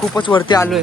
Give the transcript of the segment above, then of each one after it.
खूपच वरती आलोय.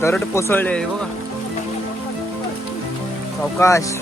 दरड कोसळले बघा. सावकाश.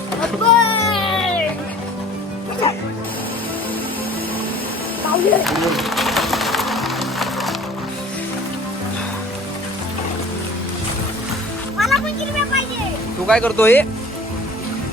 तू काय करतोय?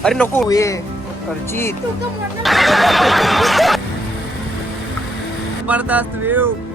अरे नको ये अर्चित तू का म्हणणार जबरदस्त व्ह्यू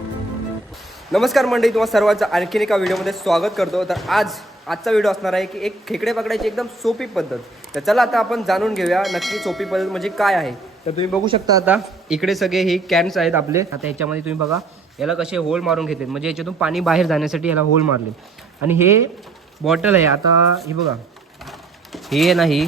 नमस्कार मंडळी तुम्हाला सर्वांचं आणखीन एका व्हिडिओमध्ये स्वागत करतो. तर आज आजचा व्हिडिओ असणार आहे की एक खेकडे पकडायची एकदम सोपी पद्धत. तर चला आता आपण जाणून घेऊया नक्की सोपी पद्धत म्हणजे काय आहे. तर तुम्ही बघू शकता आता इकडे सगळे हे कॅन्स आहेत आपले. आता याच्यामध्ये तुम्ही बघा याला कसे होल मारून घेते म्हणजे याच्यातून पाणी बाहेर जाण्यासाठी याला होल मारले. आणि हे बॉटल आहे आता ही बघा. हे नाही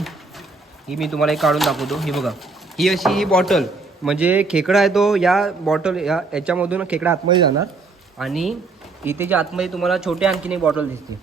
ही मी तुम्हाला एक काढून दाखवतो. ही बघा ही अशी ही बॉटल. म्हणजे खेकडा आहे तो या बॉटल या याच्यामधून खेकडा आतमध्ये जाणार. आणि इथे जे आतमध्ये तुम्हाला छोटे आणखीन एक बॉटल दिसते.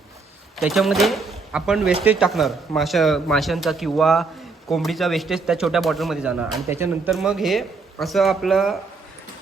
त्याच्यामध्ये आपण वेस्टेज टाकणार. माशा माशांचा किंवा कोंबडीचा वेस्टेज त्या छोट्या बॉटलमध्ये जाणार. आणि त्याच्यानंतर मग हे असं आपलं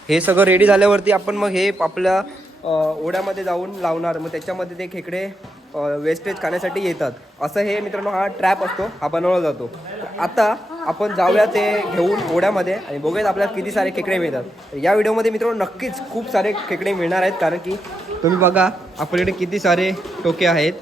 हे सगळं रेडी झाल्यावरती आपण मग हे आपल्या ओढ्यामध्ये जाऊन लावणार. मग त्याच्यामध्ये ते खेकडे वेस्टेज खाण्यासाठी येतात. असं हे मित्रांनो हा ट्रॅप असतो. हा बनवला जातो. आता आपण जाऊया ते घेऊन ओढ्यामध्ये आणि बघूयात आपल्याला किती सारे खेकडे मिळतात. या व्हिडिओमध्ये मित्रांनो नक्कीच खूप सारे खेकडे मिळणार आहेत. कारण की तुम्ही बघा आपल्याकडे किती सारे टोके आहेत.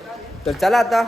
तर चला आता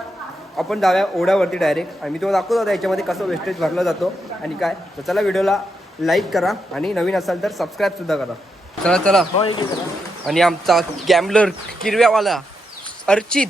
आपण जाऊया ओढ्यावरती डायरेक्ट आणि मी तुम्हाला दाखवतो होता याच्यामध्ये कसं वेस्टेज भरला जातो आणि काय. तर चला व्हिडिओला लाईक करा आणि नवीन असाल तर सबस्क्राईबसुद्धा करा. चला चला. हो, आणि आमचा गॅमलर किरव्यावाला अर्चित.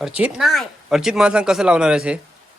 अर्चित? नाही. अर्चित मला सांग कसं लावणार आहेस हे?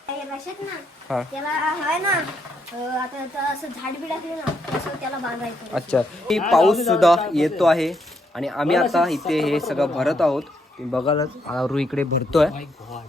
हे रशक ना. हा. त्याला आहे ना अं, आता त्याला असं झाड बी टाकले ना तसं त्याला बांधायचं. अच्छा. ही पाऊस सुद्धा येतो आहे आणि आम्ही आता इथे हे सगळं भरत आहोत. तुम्ही बघालच आरू इकडे भरतोय.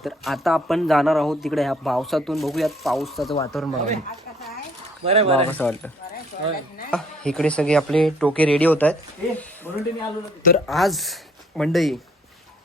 तर आता आपण जाणार आहोत तिकडे ह्या पावसातून बघूयात पावसाचं वातावरण बघा बघा कसं वाटतं इकडे सगळे आपले टोके रेडी होत आहेत. तर आज मंडई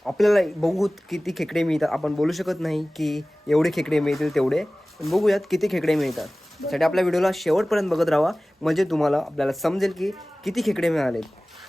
आपल्याला बघू किती खेकडे मिळतात. आपण बोलू शकत नाही की एवढे खेकडे मिळतील तेवढे पण बघूयात किती खेकडे मिळतात. त्यासाठी आपल्या व्हिडिओला शेवटपर्यंत बघत राहा. म्हणजे तुम्हाला आपल्याला समजेल की किती खेकडे मिळाले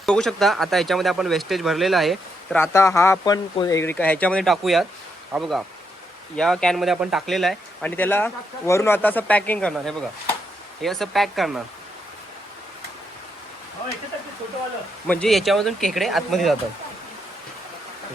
बघू शकता आता याच्यामध्ये आपण वेस्टेज भरलेलं आहे. तर आता हा आपण ह्याच्यामध्ये टाकूयात. हा बघा या कॅनमध्ये आपण टाकलेला आहे. आणि त्याला वरून आता असं पॅकिंग करणार हे बघा. हे असं पॅक करणार. म्हणजे याच्यामधून खेकडे आतमध्ये जातात.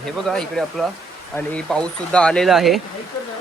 हे बघा इकडे आपला आणि पाऊस सुद्धा आलेला आहे.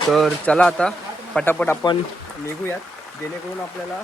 तर चला आता पटापट आपण निघूयात. जेणेकरून आपल्याला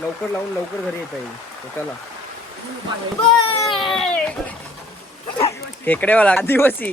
लवकर लावून लवकर घरी येता येईल. तर चला. खेकडेवाला आदिवासी.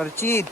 अर्चित.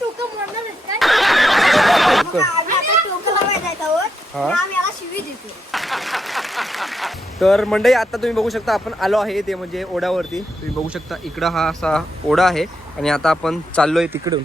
तर मंडळी आता तुम्ही बघू शकता आपण आलो आहे ते म्हणजे ओढ्यावरती. तुम्ही बघू शकता इकडं हा असा ओढा आहे. आणि आता आपण चाललोय तिकडून.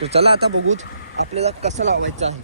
तर चला आता बघूत आपल्याला कसं लावायचं आहे.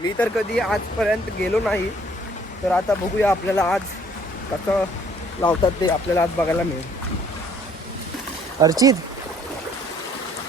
मी तर कधी आजपर्यंत गेलो नाही. तर आता बघूया आपल्याला आज कसं लावतात ते आपल्याला आज बघायला मिळेल. अर्चित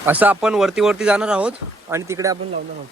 असं आपण वरती वरती जाणार आहोत आणि तिकडे आपण लावणार आहोत.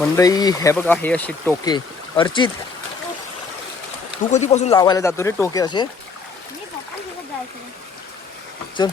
मंडई हे बघा हे असे टोके. अर्चित तू कधीपासून लावायला जातो रे टोके असे? चल.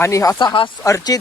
आणि असा हा अर्चित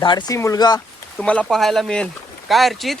धाडसी मुलगा तुम्हाला पाहायला मिळेल. काय अर्चित?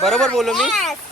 बरोबर बोललो मी.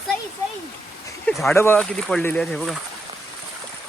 सही सही झाडं बघा किती पडलेली आहेत हे बघा.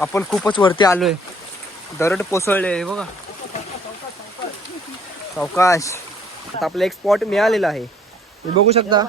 आपण खूपच वरती आलोय. दरड कोसळले हे बघा. सावकाश. आता आपला एक स्पॉट मिळालेला आहे. तुम्ही बघू शकता.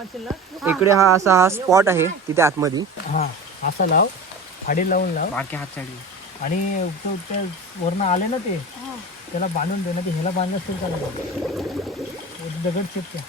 इकडे हा असा हा स्पॉट आहे तिथे आतमध्ये. हा असा लाव. फाडी लावून लाव. बाकी हात साडी आणि वरनं आले ना ते. त्याला बांधून दे ना ते ह्याला बांधलं असतील त्याला दगड शेत त्या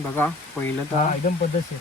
बघा पहिलं तर एकदम पद्धतशीर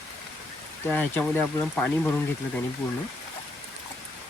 त्या ह्याच्यामध्ये आपण पाणी भरून घेतलं त्यांनी पूर्ण.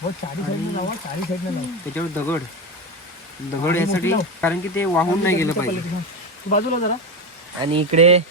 हो चारी साईडने लावा चारी साईडने लावा. त्याच्यावर दगड. दगड यासाठी कारण की ते वाहून नाही गेलं पाहिजे. तू बाजूला जरा. आणि इकडे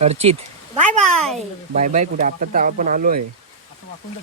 Archit. Bye bye. Bye bye कुठे? आता तर आपण आलोय. असं वाकून हा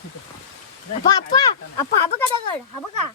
दगड हा बघा.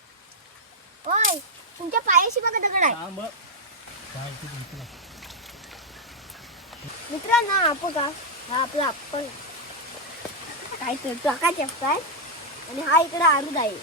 तुमच्या पायाशी बघा दगड आहे. थांब काय ते तुमचं? लागतं. मित्रांनो हा अप्पा का? हा आपला अप्पा काय तर आणि हा इकडे आरुद आहे.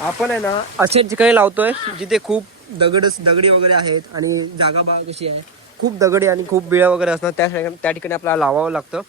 आपण आहे ना असे ठिकाणी लावतोय जिथे खूप दगड दगडी वगैरे आहेत आणि जागा बा कशी आहे खूप दगडी आणि खूप बिळ्या वगैरे असतात त्या ठिकाणी त्या ठिकाणी आपल्याला लावावं लागतं.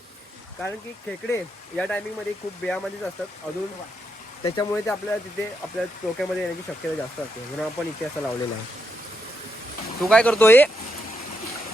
कारण की खेकडे या टायमिंगमध्ये खूप बिळामध्येच असतात. अजून त्याच्यामुळे ते आपल्याला तिथे आपल्या डोक्यामध्ये येण्याची शक्यता जास्त असते. म्हणून आपण इथे असं लावलेलं आहे. तू काय करतोय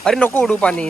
अरे नको उडू पाणी.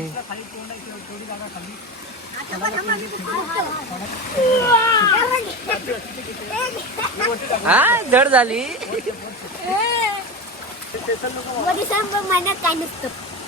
हा जड झाली.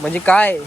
म्हणजे काय?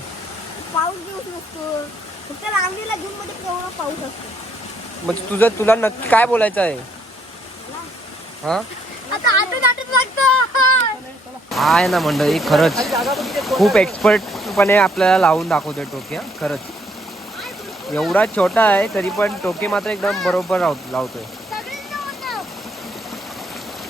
पाऊस दिवस नसतो. फक्त लावणीला जून मध्ये केवढा पाऊस असतो. म्हणजे तुझं तुला नक्की काय बोलायचं आहे? हा? आहे ना मंडळी खरंच. खूप एक्सपर्टपणे आपल्याला लावून दाखवतोय टोके खरंच. एवढा छोटा आहे तरी पण टोके मात्र एकदम बरोबर लाव- लावतोय.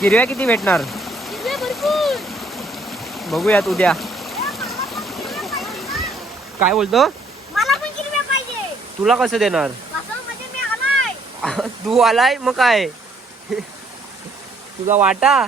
हिरव्या किती भेटणार? बघूयात उद्या. काय बोलतो मला पण हिरव्या पाहिजे तुला कसं देणार? म्हणजे मी आलाय. तू आलाय? मग काय? तुझा वाटा?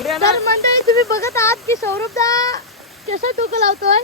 तर मंडळी तुम्ही बघत आहात की सौरभदा कसं टोकं लावतोय.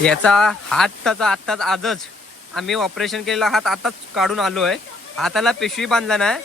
याचा हात त्याचा आत्ताच आजच. आम्ही ऑपरेशन केलेला हात आताच काढून आलोय. हाताला पिशवी बांधला नाही.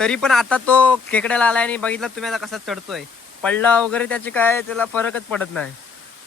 तरी पण आता तो खेकड्याला आलाय आणि बघितला तुम्ही आता कसा चढतोय. पडला वगैरे त्याचे काय त्याला फरकच पडत नाही.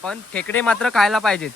पण खेकडे मात्र खायला पाहिजेत.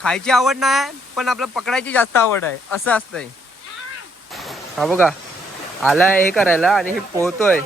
खायची आवड नाही पण आपलं पकडायची जास्त आवड आहे. असं असतंय. हा बघा आलाय हे करायला आणि हे पोहतोय.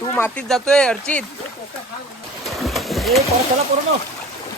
तू मातीत जातोय अर्चित.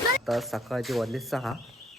आता सकाळचे वाजले सहा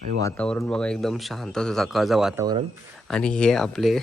आणि वातावरण बघा एकदम शांत सकाळचं वातावरण. आणि हे आपले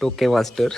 टोके मास्टर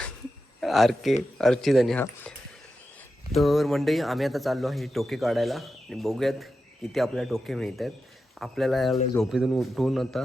आर के अर्चित आणि हा. तर मंडळी आम्ही आता चाललो आहे टोके काढायला आणि बघूयात किती आपल्याला टोके मिळत आहेत आपल्याला याला झोपेतून उठून आता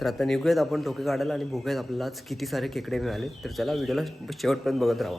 तर आता निघूयात आपण टोके काढायला आणि बघूयात आपल्याला किती सारे खेकडे मिळाले. तर चला व्हिडिओला शेवटपर्यंत बघत राहा.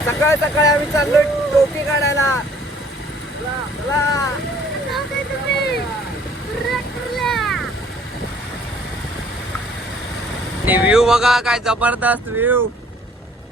सकाळ सकाळी आम्ही चाललोय टोके काढायला चला, चला. आणि व्ह्यू बघा काय जबरदस्त व्ह्यू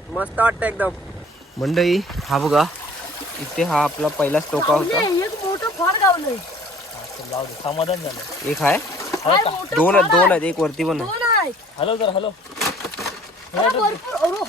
मस्त वाटतं एकदम. मंडई हा बघा इथे हा आपला पहिलाच टोका होता. एक मोठं फळ गावलंय. जाऊ दे समाधान झालं एक आहे दोन आहेत दोन आहेत एक वरती पण आहे. हॅलो जर हॅलो. अरे भरपूर अरे हो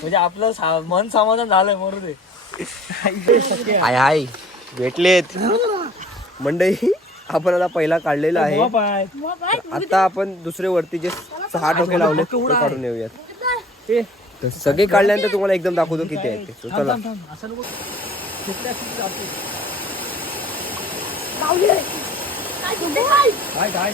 म्हणजे आपलं सा- मन समाधान झालंय मरू दे हाय हाय. भेटलेत. मंडई आपण आता पहिला काढलेला आहे. आहे. आता आपण दुसरे वरती जे सहा टोके लावले ते काढून येऊयात. तर सगळे काढल्यानंतर तुम्हाला एकदम दाखवतो किती आहेत ते. चला.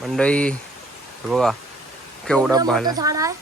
मंडई हे बघा केवढा भाला. आहे.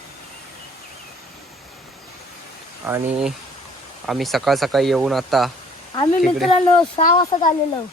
आणि आम्ही सकाळ सकाळी येऊन आता आम्ही. मित्रांनो सहा वाजता आलेलो थांब, परत- थांब, थांब.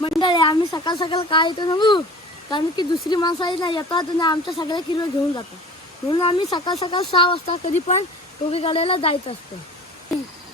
मंडळी आम्ही सकाळ सकाळ काय येतो ना कारण की दुसरी माणसं आहेत ना येतात आणि आमच्या सगळ्या किलो घेऊन जातात. म्हणून आम्ही सकाळ सकाळ सहा वाजता कधी पण टोपी काढायला जायचं असतं.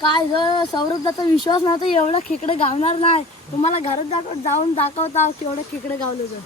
काय जर सौरभचा विश्वास नव्हता एवढं खेकडे गावणार नाही. तुम्हाला घरात दाखव जाऊन दाखवता केवढं खेकडे गावले तर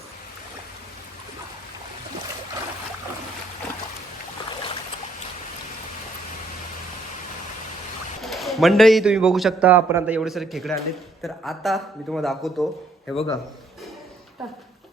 मंडळी तुम्ही बघू शकता आपण आता एवढे सारे खेकडे आणले तर आता मी तुम्हाला दाखवतो हे बघा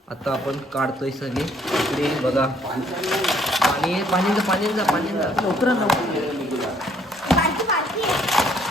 आता आपण काढतोय सगळे इकडे बघा पाणी पाणी पाणी पाणी लवकर.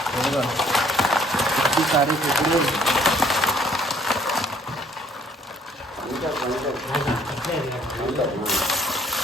हे बघा किती सारे खेकडे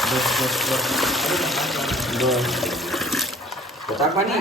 बस, बस, बस. पाणी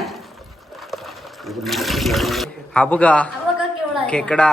हा बघा. हा खेकडा.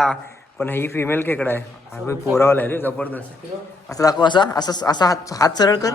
पण ही फिमेल खेकडा आहे. हा पोरावाला आहे रे जबरदस्त. असं दाखव असा असं असा हात हात सरळ कर.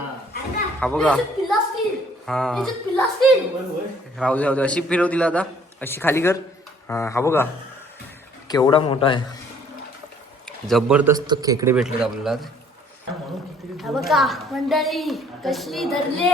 हा बघा. हा राहू दे राहू दे. अशी फिरव तिला आता. अशी खाली कर. हा हा बघा. केवढा मोठा आहे. जबरदस्त खेकडे भेटलेत आपल्याला बघा मंडळी कसली धरले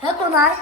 हे कोण आहे?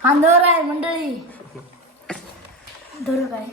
हा नर आहे मंडळी. धरू काय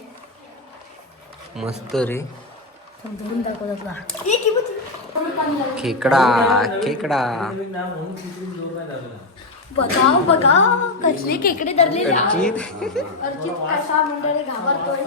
मस्त रे. धरून दाखवत आपला खेकडा खेकडा. बघा बघा कसली खेकडे. अर्चित अर्चित कसा मंडळी घाबरतोय.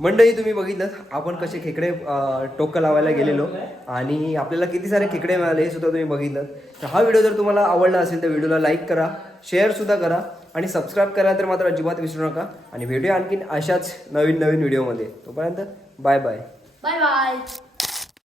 मंडळी तुम्ही बघितलं आपण कसे खेकडे अं, टोकं लावायला गेलेलो आणि आपल्याला किती सारे खेकडे मिळाले हे सुद्धा तुम्ही बघितलं तर हा व्हिडिओ जर तुम्हाला आवडला असेल तर व्हिडिओला लाईक करा शेअर सुद्धा करा आणि सबस्क्राईब करा तर मात्र अजिबात विसरू नका. आणि भेटूया आणखीन अशाच नवीन नवीन व्हिडिओमध्ये. तोपर्यंत बाय बाय बाय बाय